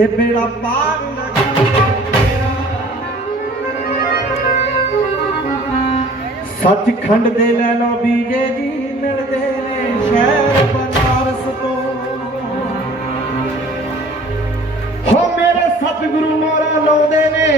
ਜੇ ਮੇਰਾ ਪਾਰ ਸੱਚਖੰਡ ਦੇ ਲੈ ਲੋ ਬੀਜੇ ਜੀ, ਮਿਲਦੇ ਨੇ ਸ਼ਹਿਰ ਬਨਾਰਸ ਤੋਂ। ਹੋ ਮੇਰੇ ਸਤਿਗੁਰੂ ਮੋਰਾ ਲਾਉਂਦੇ ਨੇ।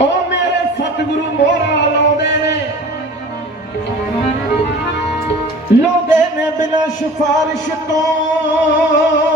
ਉਹ ਮੇਰੇ ਸਤਿਗੁਰੂ ਮੋਰਾ ਲਾਉਂਦੇ ਨੇ। ਬਿਨਾ ਸਿਫਾਰਿਸ਼ ਤੋਂ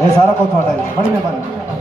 ਇਹ ਸਾਰਾ ਕੁਝ ਤੁਹਾਡਾ ਹੀ ਬੜੀ ਮਿਹਰਬਾਨੀ।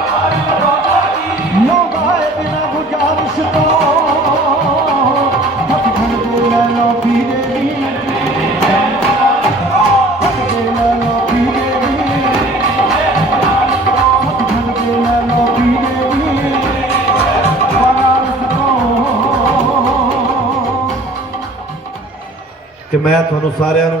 ਮੈਂ ਤੁਹਾਨੂੰ ਸਾਰਿਆਂ ਨੂੰ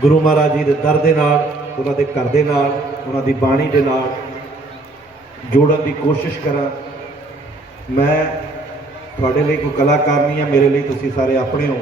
ਗੁਰੂ ਮਹਾਰਾਜ ਜੀ ਦੇ ਦਰ ਦੇ ਨਾਲ, ਉਹਨਾਂ ਦੇ ਘਰ ਦੇ ਨਾਲ, ਉਹਨਾਂ ਦੀ ਬਾਣੀ ਦੇ ਨਾਲ ਜੋੜਨ ਦੀ ਕੋਸ਼ਿਸ਼ ਕਰਾਂ। ਮੈਂ ਤੁਹਾਡੇ ਲਈ ਕੋਈ ਕਲਾਕਾਰ ਨਹੀਂ ਆ ਮੇਰੇ ਲਈ ਤੁਸੀਂ ਸਾਰੇ ਆਪਣੇ ਹੋ।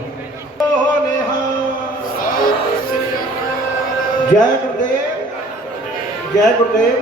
ਜੈ ਗੁਰਦੇਵ ਜੈ ਗੁਰਦੇਵ।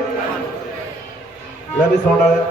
ਲੈ ਵੀ ਸੁਣ ਵਾਲਾ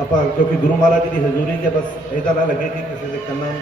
ਆਪਾਂ ਕਿਉਂਕਿ ਗੁਰੂ ਮਹਾਰਾਜ ਜੀ ਦੀ ਹਜ਼ੂਰੀ 'ਚ ਬਸ ਇਹਦਾ ਨਾ ਲੱਗੇ ਕਿ ਕਿਸੇ ਦੇ ਕੰਨਾਂ ਨੂੰ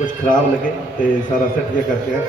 ਕੁਝ ਖਰਾਬ ਲੱਗੇ ਤੇ ਸਾਰਾ ਸੈੱਟ ਜਿਹਾ ਕਰਕੇ ਆ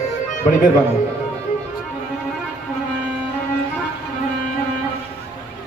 ਬੜੀ ਮਿਹਰਬਾਨੀ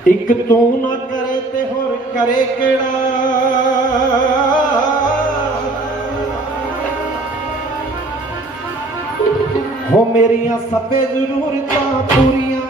ਇੱਕ ਤੂੰ ਨਾ ਕਰੇ ਤੇ ਹੋਰ ਕਰੇ ਕਿਹੜਾ ਹੋ ਮੇਰੀਆਂ ਸਭੇ ਜ਼ਰੂਰਤਾਂ ਪੂਰੀਆਂ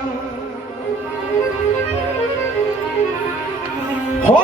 ਹੋ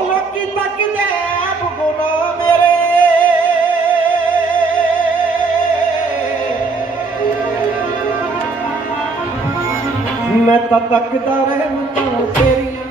ਮੈਂ ਤਾਂ ਤੱਕਦਾ ਰਹਿਮਤਾਂ ਤੇਰੀਆਂ।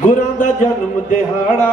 ਗੁਰਾਂ ਦਾ ਜਨਮ ਦਿਹਾੜਾ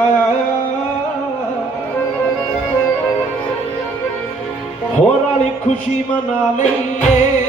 ਹੋਰ ਵਾਲੀ ਖੁਸ਼ੀ ਮਨਾ ਲਈਏ।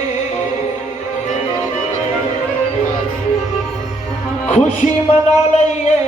ਖੁਸ਼ੀ ਮਨਾ ਲਈਏ।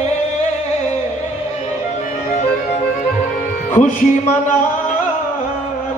ਖੁਸ਼ੀ ਮਨਾ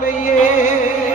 ਲਈਏ।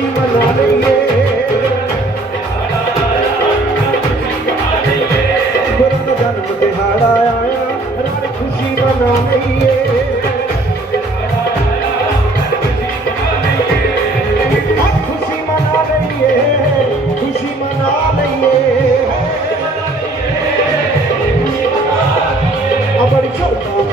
ਰਲ ਖੁਸ਼ੀ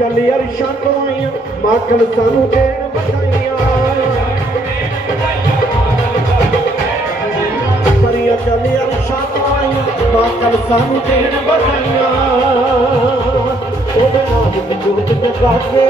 ਚੱਲ ਅਰਸ਼ਾਂ ਤੋਂ ਮਾਖਣ ਸਾਨੂੰ ਦੇਣ ਵਧਾਈਆਂ। ਪਰੀਆਂ ਚੱਲ ਅਰਸ਼ਾਂ ਤੋਂ ਮਾਖਣ ਸਾਨੂੰ ਦੇਣ ਵਧਾਈਆਂ। ਉਹਦੇ ਨਾਮ ਦੀ ਜੋਤ ਜਗਾ ਕੇ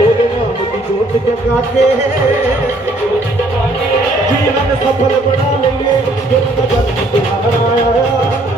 ਉਹਦੇ ਨਾਮ ਦੀ ਜੋਤ ਜਗਾ ਕੇ ਜੀਵਨ ਸਫਲ ਬਣਾ ਲਈਏ। ਜਿਸ ਦਾ ਜਨਮ ਦਿਹਾੜਾ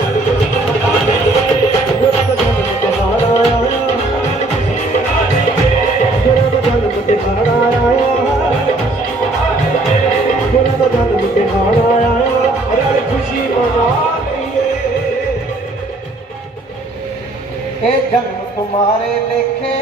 ਇਹ ਜਨਮ ਤੁਮਾਰੇ ਲੇਖੇ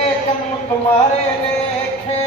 ਇਹ ਜਨਮ ਤੁਮਾਰੇ ਲੇਖੇ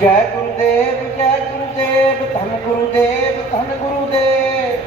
ਜੈ ਗੁਰਦੇਵ ਜੈ ਗੁਰਦੇਵ, ਧੰਨ ਗੁਰਦੇਵ ਧੰਨ ਗੁਰਦੇਵ।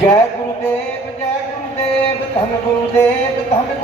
ਜੈ ਗੁਰਦੇਵ ਜੈ ਗੁਰਦੇਵ, ਧੰਨ ਗੁਰਦੇਵ, ਧੰਨ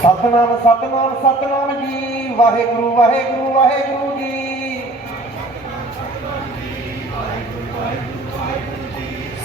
ਸਤਨਾਮ ਸਤਨਾਮ ਸਤਨਾਮ ਜੀ। ਵਾਹਿਗੁਰੂ ਵਾਹਿਗੁਰੂ ਵਾਹਿਗੁਰੂ ਜੀ।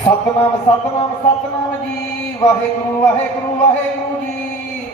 ਸਤਨਾਮ ਸਤਨਾਮ ਸਤਨਾਮ ਜੀ। ਵਾਹਿਗੁਰੂ ਵਾਹਿਗੁਰੂ ਵਾਹਿਗੁਰੂ ਜੀ।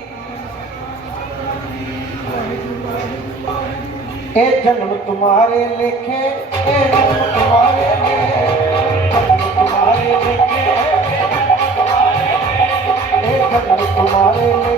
ਇਹ ਜਨਮ ਤੁਮਾਰੇ ਲੇਖੇ, ਇਹ ਜਨਮ ਤੁਮਾਰੇ ਲੇਖੇ ਤੁਮਾਰੇ ਲੇਖੇ ਇਹ ਜਨਮ ਤੁਮਾਰੇ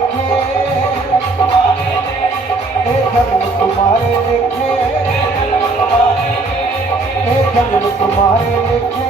जन्म तुम्हारे लिखे हे जन्म तुम्हारे लिखे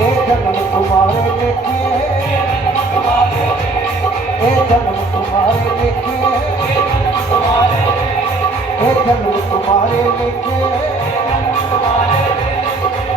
हे जन्म तुम्हारे लिखे हे जन्म तुम्हारे लिखे हे जन्म तुम्हारे लिखे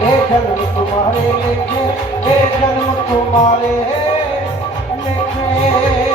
हे जन्म तुम्हारे लिखे हे जन्म तुम्हारे लिखे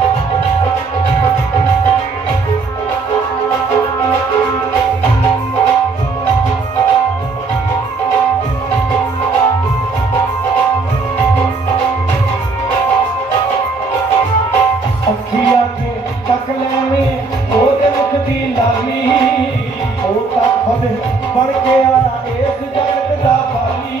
ਉਹ ਤਾਂ ਖੁਦ ਬਣ ਗਿਆ ਇਸ ਜਗਤ ਦਾ ਪਾਲੀ।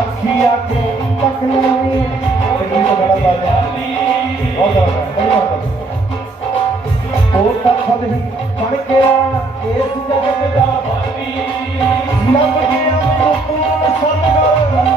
ਅੱਖੀਆਂ ਕੇ ਤੱਕ ਲੈਣੇ ਕਿੰਨੀ ਬੜਾ ਬਾਜਾ ਬਹੁਤ ਬਹੁਤ ਉਹ ਤਾਂ ਖੁਦ ਹੀ ਬਣ ਗਿਆ ਇਸ ਜਗਤ ਦਾ ਪਾਲੀ। ਲੱਭ ਗਿਆ ਮੈਨੂੰ ਪੂਰਨ ਸਤਿਗੁਰ।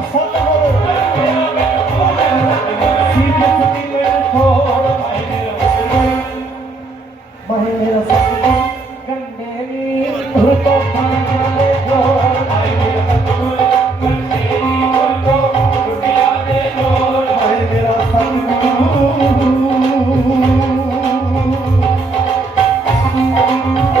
Música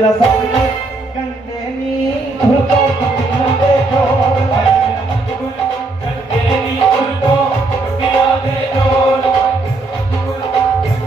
ਮੇਰਾ ਸਤਿਗੁਰ ਕੰਡੇ ਨੀ ਧੁਰਤੋ ਕੁੱਤੀਆਂ ਦੇ ਢੋਲ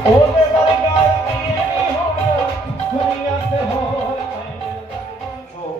ਉਹਦੇ ਵਰਗਾ ਵੀ ਨਹੀਂ ਹੋਣਾ ਦੁਨੀਆ ਤੇ ਹੋਰ ਜੋ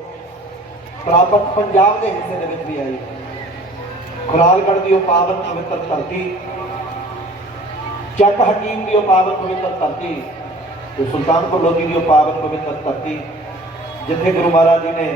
ਪ੍ਰਾਪਤ ਪੰਜਾਬ ਦੇ ਹਿੱਸੇ ਦੇ ਵਿੱਚ ਵੀ ਆਈ। ਖੁਰਾਲਗੜ੍ਹ ਦੀ ਉਹ ਪਾਵਨ ਪਵਿੱਤਰ ਧਰਤੀ, ਚੱਕ ਹਕੀਮ ਦੀ ਉਹ ਪਾਵਨ ਪਵਿੱਤਰ ਧਰਤੀ ਤੇ ਸੁਲਤਾਨਪੁਰ ਲੋਧੀ ਦੀ ਪਾਵਨ ਪਵਿੱਤਰ ਧਰਤੀ, ਜਿੱਥੇ ਗੁਰੂ ਮਹਾਰਾਜ ਜੀ ਨੇ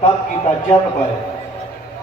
ਤਪ ਕੀਤਾ, ਜਪ ਪਾਇਆ।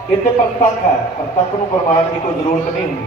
ਇੱਥੇ ਪ੍ਰਤੱਖ ਹੈ ਪ੍ਰਤੱਖ ਨੂੰ ਪ੍ਰਮਾਣ ਦੀ ਕੋਈ ਜ਼ਰੂਰਤ ਨਹੀਂ ਹੁੰਦੀ।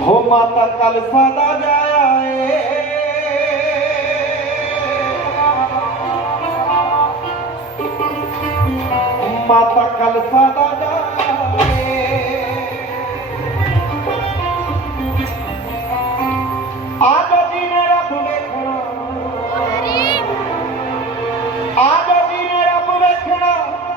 ਹੋ ਮਾਤਾ ਕਲ ਸਾਦਾ ਜਾਇਆ ਏ ਮਾਤਾ ਕਲ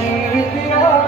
keep it up.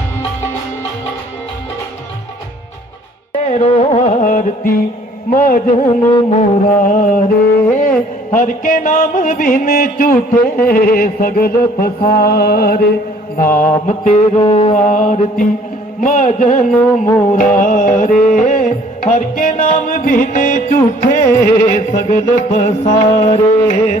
ਭਗਤੀ ਮਜਨੂ ਮੁਰਾਰੇ ਹਰ ਕੇ ਨਾਮ ਬਿਨ ਝੂਠੇ, ਸਗਲ ਫਸਾਰੇ ਨਾਮ ਤੇਰੋ ਆਰਤੀ ਮਜਨੂ ਮੁਰਾਰੇ ਹਰ ਕੇ ਨਾਮ ਬਿਨ ਝੂਠੇ, ਸਗਲ ਫਸਾਰੇ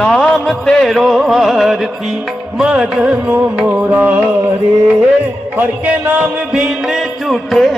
ਨਾਮ ਤੇਰੋ ਆਰਤੀ ਮਜਨੂ ਮੁਰਾਰੇ। ਹਰ ਕੇ ਨਾਮ ਬਿਨ ਝੂਠੇ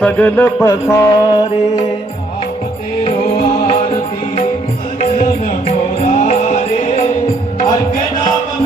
ਸਗਲ ਪਸਾਰੇ। ਨਾਮ ਤੇਰੋ ਆਰਤੀ ਮਜਨੂ ਮੁਰਾਰੇ। ਹਰ ਕੇ ਨਾਮ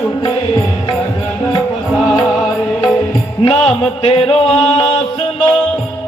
ਝੂਠੇ ਸਗਲ ਪਸਾਰੇ। ਨਾਮ ਤੇਰੋ ਆਸਨੋ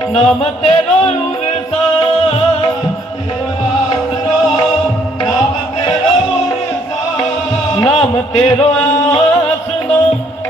ਨਾਮ ਤੇਰੋ ਨਾਮ ਤੇਰੋ ਆਸਨੋ,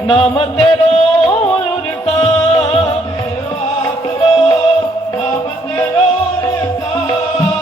ਨਾਮ ਤੇਰੋ ਉਰਸਾ।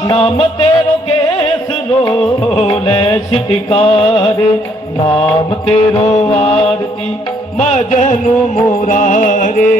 ਨਾਮ ਤੇਰੋ ਕੇਸ ਲੋ, ਲੈ ਛਟਕਾਰ। ਨਾਮ ਤੇਰੋ ਆਰਤੀ, ਮਜਨੂ ਮੁਰਾਰੇ।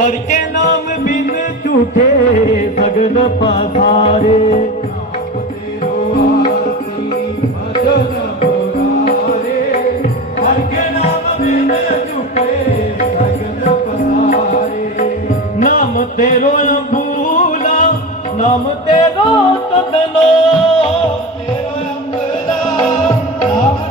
ਹਰ ਕੇ ਨਾਮ ਬਿਨ ਝੂਠੇ ਸਗਲ ਪਸਾਰੇ।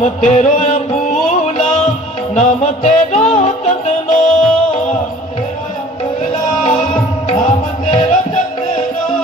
ਨਾਮ ਤੇਰੋ ਤਦਨੋ ਨਾਮ ਤੇਰੋ ਤਦਨੋ ਨਾਮ ਤੇਰਾ ਚੰਦਨੋ।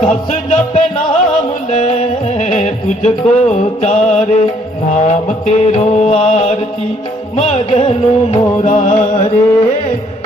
ਕਸ ਜਪੇ ਨਾਮ ਲੈ, ਤੁਝ ਕੋ ਚਾਰੇ। ਨਾਮ ਤੇਰੋ ਆਰਤੀ ਮਗਨੂ ਮੋਰਾਰੇ।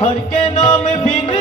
ਹਰ ਕੇ ਨਾਮ ਬਿਨ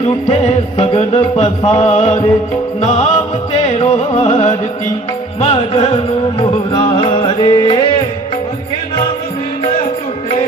ਝੂਠੇ ਸਗਨ ਪਸਾਰੇ। ਨਾਮ ਤੇਰੋ ਆਰਤੀ ਮਗਨੂ ਮੋਰਾਰੇ ਹਰ ਨਾਮ ਬਿਨ ਝੂਠੇ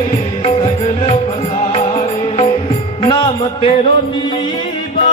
ਸਗਲ ਪਸਾਰੇ ਨਾਮ ਤੇਰੋ ਨੀਵਾ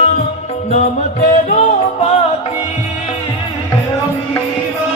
ਨਾਮ ਤੇਰੋ ਬਾਤੀ। ਤੇਰਾ ਮੀਵਾ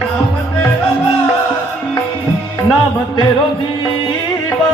ਨਾਮ ਤੇਰਾ ਬਾਤੀ ਨਾਮ ਤੇਰੋ ਦੀਵਾ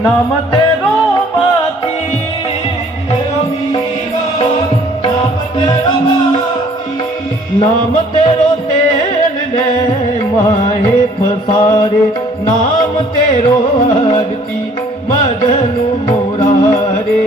ਨਾਮ ਤੇਰੋ ਬਾਤੀ ਤੇਰਾ ਮੀਵਾ ਨਾਮ ਤੇਰਾ ਬਾਤੀ। ਨਾਮ ਤੇਰੋ ਮਾਹੇ ਫਸਾਰੇ, ਨਾਮ ਤੇਰੋ ਆਰਤੀ ਮਦਨ ਮੋਰਾਰੇ।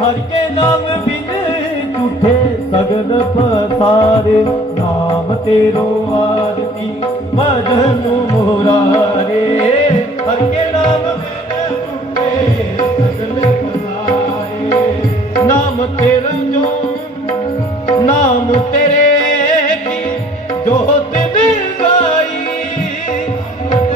ਹਰ ਕੇ ਨਾਮ ਬਿਨ ਝੂਠੇ ਸਗਨ ਫਸਾਰੇ, ਨਾਮ ਤੇਰੋ ਆਰਤੀ, ਮਦਨ ਮੋਰਾਰੇ। ਹਰ ਕੇ ਨਾਮ ਬਿਨ ਝੂਠੇ ਸਗਨ ਫਸਾਰੇ, ਨਾਮ ਤੇਰਾ ਜੋ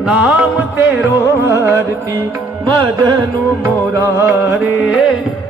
ਨਾਮ ਤੇਰੋ ਹਰਤੀ ਮਦਨੂ ਮੋਰਾਰੇ।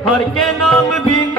ਹਰ ਕੇ ਨਾਮ ਬਿਨ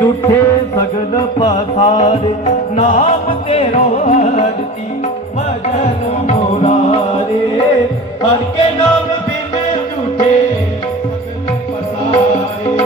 ਝੂਠੇ ਸਗਲ ਪਸਾਰੇ। ਨਾਮ ਤੇਰੋ ਹਰਤੀ ਮਦਨੂ ਮੋਰਾਰੇ। ਹਰ ਕੇ ਨਾਮ ਬਿਨ ਝੂਠੇ ਪਸਾਰੇ।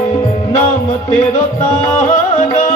ਨਾਮ ਤੇਰੋ ਤਾਗਾ,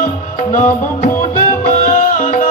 ਨਾਮ ਫੁੱਲ ਮਾਲਾ।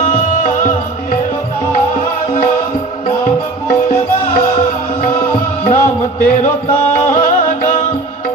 ਤੇਰੋ ਤਾਗਾ,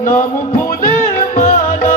ਨਾਮ ਫੁੱਲ ਮਾਲਾ।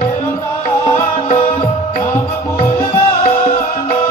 ਤੇਰਾ ਤਾਰਾ ਨਾਮ ਫੁੱਲ ਵਾਲਾ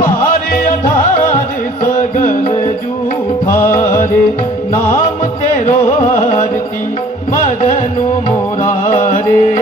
ਭਾਰੇ ਅਧਾਰ ਸਗਲ ਜੂਠਾਰੇ, ਨਾਮ ਤੇਰੋ ਆਰਤੀ, ਮਦਨੂ ਮੋਰਾਰੇ।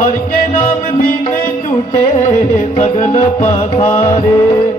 ਹਰ ਕੇ ਨਾਮ ਬਿਨ ਝੂਠੇ ਸਗਲ ਪਸਾਰੇ।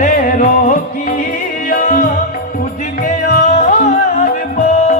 ਰਖਾ ਤੇਰੋ ਕੀਆ ਗਿਆ ਕੇ ਆਉਣ ਕੋ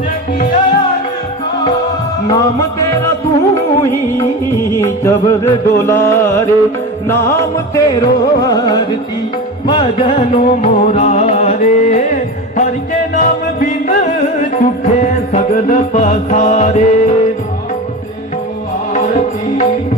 ਤੇਰੋ ਕੀਆ ਨਾਮ ਤੇਰਾ ਤੂੰ ਹੀ ਜਬਰ ਡੋਲਾਰੇ, ਨਾਮ ਤੇਰੋ ਆਰਤੀ ਮਦਨੋ ਮੋਰਾਰੇ। ਹਰ ਕੇ ਨਾਮ ਬਿਨ ਝੂਠੇ ਸਗਲ ਪਸਾਰੇ। ਆਰਤੀ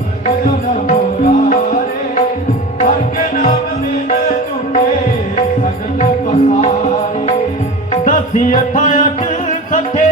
ਦਸੀ ਅਠਾਂ ਅੱਠ ਸੱਠੇ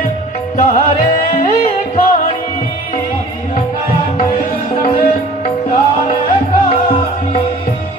ਚਾਰੇ ਖਾਣੀ।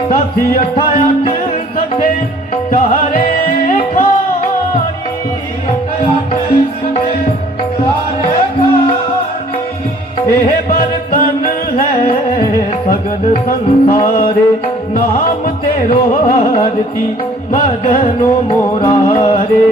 ਦਸੀ ਅਠਾਂ ਅੱਠ ਸੱਠੇ ਚਾਰੇ ਖਾਣੀ। ਇਹ ਬਰਤਨ ਹੈ ਸਗਲ ਸੰਸਾਰੇ, ਨਾਮ ਤੇਰੋ ਆਰਤੀ, ਮਦਨੋ ਮੋਰਾਰੇ।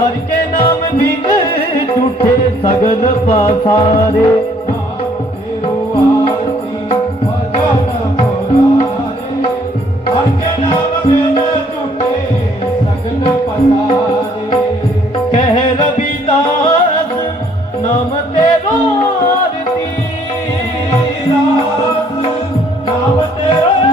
ਹਰ ਕੇ ਨਾਮ ਬਿਨ ਝੂਠੇ ਸਗਲ ਪਾਸਾਰੇ।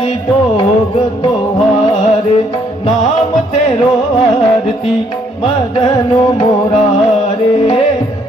ਹੈ ਹਰੀ ਭੋਗ ਤੁਹਾਰੇ, ਨਾਮ ਤੇਰੋ ਆਰਤੀ, ਮਦਨੋ ਮੋਰਾਰੇ।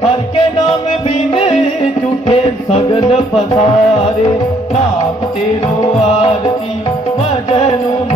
ਹਰ ਕੇ ਨਾਮ ਬਿਨ ਝੂਠੇ ਸਗਲ ਪਸਾਰੇ, ਨਾਮ ਤੇਰੋ ਆਰਤੀ ਮਜਨ